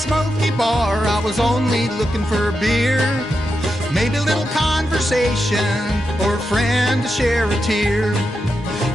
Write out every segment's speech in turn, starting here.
smoky bar. I was only looking for a beer. Maybe a little conversation or a friend to share a tear.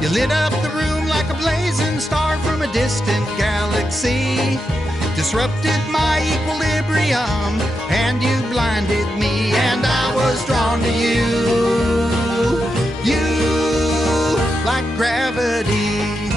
You lit up the room like a blazing star from a distant galaxy. Disrupted my equilibrium and you blinded me, and I was drawn to you. You, like gravity.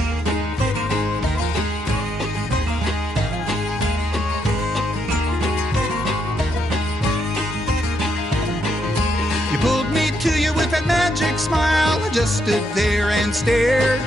Pulled me to you with that magic smile. I just stood there and stared.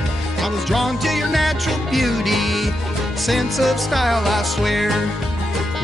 I was drawn to your natural beauty, sense of style, I swear.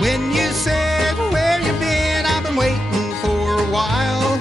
When you said, Where you been? I've been waiting for a while.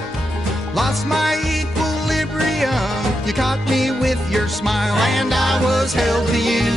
Lost my equilibrium. You caught me with your smile, and I was held to you.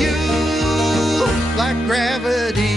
You, like gravity.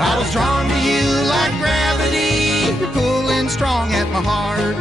I was drawn to you like gravity. Pulling strong at my heart.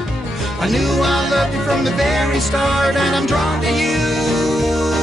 I knew I loved you from the very start, and I'm drawn to. You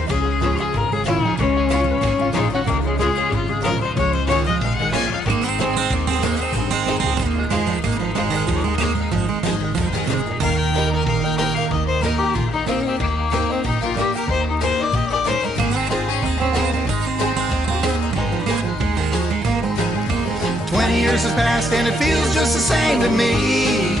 20 years have passed and it feels just the same to me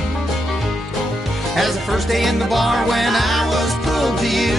as the first day in the bar when I was pulled to you.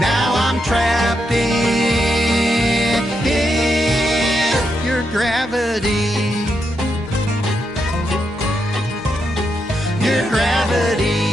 Now I'm trapped in, in your gravity. Your gravity.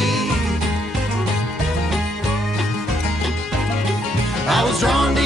I was drawn to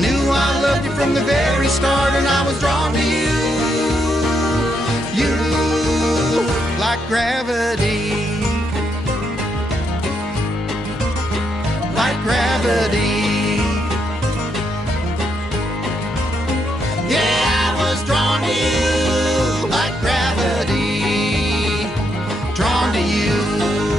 knew I loved you from the very start, and I was drawn to you. You, like gravity. Like gravity.